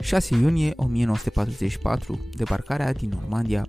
6 iunie 1944, debarcarea din Normandia.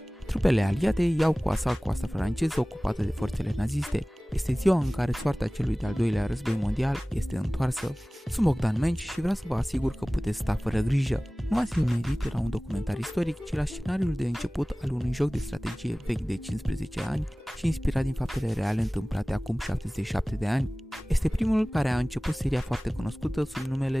Trupele aliate iau cu asalt coasta franceză ocupată de forțele naziste. Este ziua în care soarta celui de-al doilea război mondial este întoarsă. Sunt Bogdan Menci și vreau să vă asigur că puteți sta fără grijă. Nu ați medit la un documentar istoric, ci la scenariul de început al unui joc de strategie vechi de 15 ani și inspirat din faptele reale întâmplate acum 77 de ani. Este primul care a început seria foarte cunoscută sub numele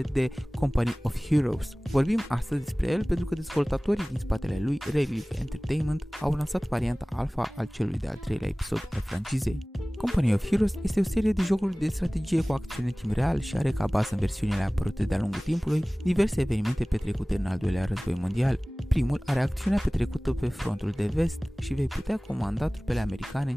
de Company of Heroes. Vorbim astăzi despre el pentru că dezvoltatorii din spatele lui, Relic Entertainment, au lansat varianta alfa al celui de-al treilea episod al francizei. Company of Heroes este o serie de jocuri de strategie cu acțiune timp real și are ca bază în versiunile apărute de-a lungul timpului diverse evenimente petrecute în al doilea război mondial. Primul are acțiunea petrecută pe frontul de vest și vei putea comanda trupele americane în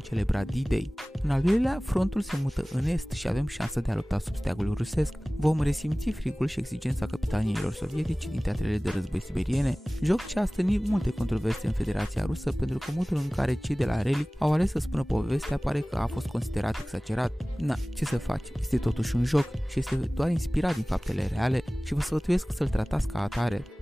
celebrat D-Day. În al doilea, frontul se mută în est și avem șansa de a lupta sub steagul rusesc. Vom resimți frigul și exigența capitaniilor sovietici din teatrele de război siberiene, joc ce a stănit multe controverse în Federația Rusă pentru că modul în care cei de la Relic au ales să spună povestea pare că a fost considerat exagerat. Na, ce să faci? Este totuși un joc și este doar inspirat din faptele reale și vă sfătuiesc să-l tratați ca atare.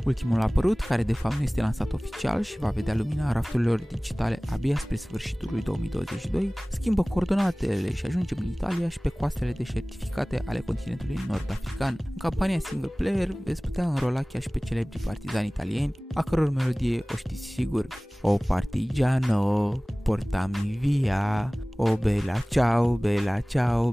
Ultimul apărut, care de fapt nu este lansat oficial și va vedea lumina rafturilor digitale abia spre sfârșitul lui 2022, schimbă coordonatele și ajungem în Italia și pe coastele deșertificate ale continentului nord-african. În campania single player veți putea înrola chiar și pe celebri partizani italieni, a căror melodie o știți sigur. O partigiano, portami via, o bella ciao, bella ciao,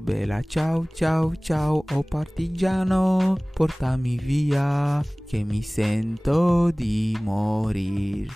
bella ciao, ciao, ciao, o partigiano, portami via, che mi sento di morir.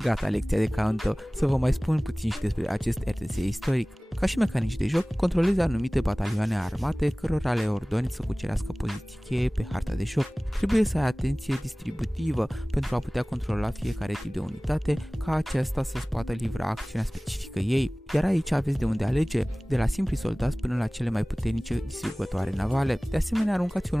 Gata, lecția de canto. Să vă mai spun puțin și despre acest RTS istoric. Ca și mecanici de joc, controlezi anumite batalioane armate cărora le ordoni să cucerească poziții cheie pe harta de joc. Trebuie să ai atenție distributivă pentru a putea controla fiecare tip de unitate ca aceasta să-ți poată livra acțiunea specifică ei. Iar aici aveți de unde alege, de la simpli soldați până la cele mai puternice distribuitoare navale. De asemenea, aruncați un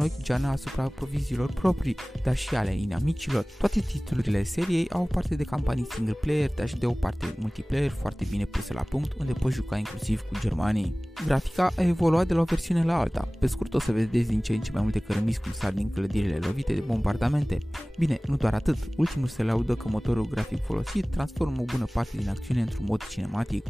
ochi geana asupra proviziilor proprii, dar și ale inamicilor. Toate titlurile seriei au parte de campanii single player, dar și de o parte multiplayer foarte bine pusă la punct, unde poți juca inclusiv cu germanii. Grafica a evoluat de la o versiune la alta. Pe scurt o să vedeți din ce în ce mai multe cărămizi cum sar din clădirile lovite de bombardamente. Bine, nu doar atât, ultimul se laudă că motorul grafic folosit transformă o bună parte din acțiune într-un mod cinematic.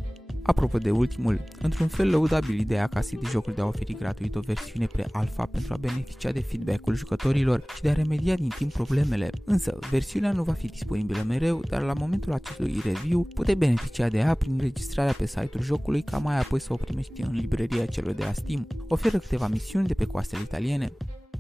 Apropo de ultimul, într-un fel lăudabil ideea casei de jocuri de a oferi gratuit o versiune pre-alpha pentru a beneficia de feedback-ul jucătorilor și de a remedia din timp problemele. Însă, versiunea nu va fi disponibilă mereu, dar la momentul acestui review puteți beneficia de ea prin registrarea pe site-ul jocului ca mai apoi să o primești în librăria celor de la Steam. Oferă câteva misiuni de pe coastele italiene.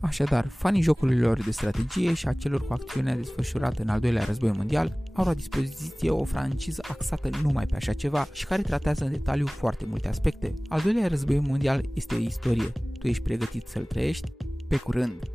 Așadar, fanii jocurilor de strategie și a celor cu acțiunea desfășurată în al doilea război mondial au la dispoziție o franciză axată numai pe așa ceva și care tratează în detaliu foarte multe aspecte. Al doilea război mondial este o istorie. Tu ești pregătit să-l trăiești? Pe curând!